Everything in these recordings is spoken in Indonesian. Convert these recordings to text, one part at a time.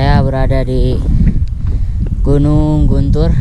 Saya berada di Gunung Guntur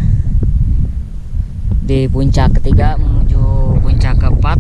di puncak ketiga menuju puncak keempat.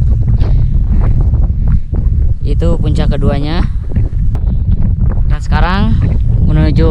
Itu puncak keduanya. Dan sekarang menuju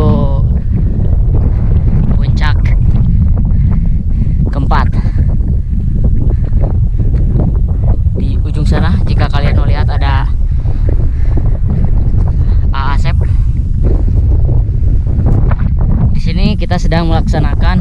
kita sedang melaksanakan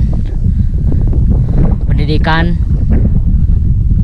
pendidikan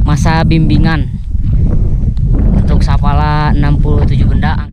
masa bimbingan untuk Sapala 67 benda.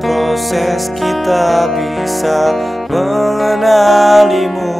Proses kita bisa mengenalimu.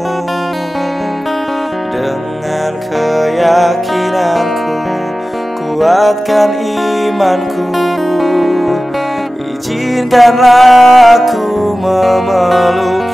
Dengan keyakinanku kuatkan imanku. Izinkanlah aku memeluknya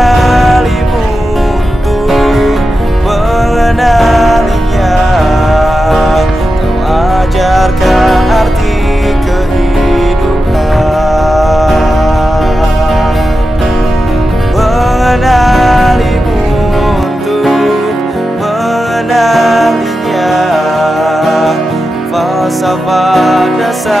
सा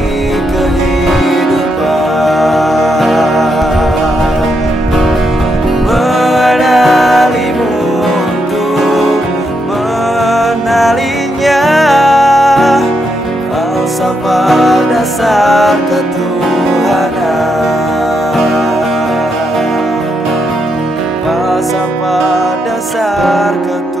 dasar ketuhanan.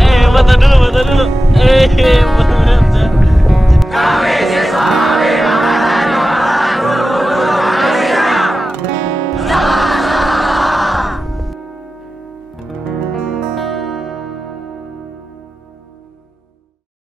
eh, mata dulu, mata dulu. Eh.